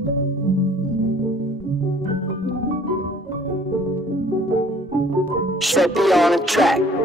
Should be on a track.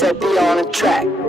Should be on a track.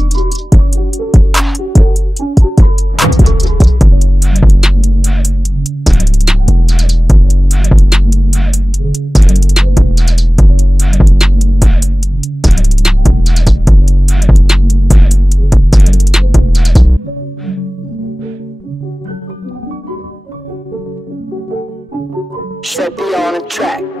Should be on a track.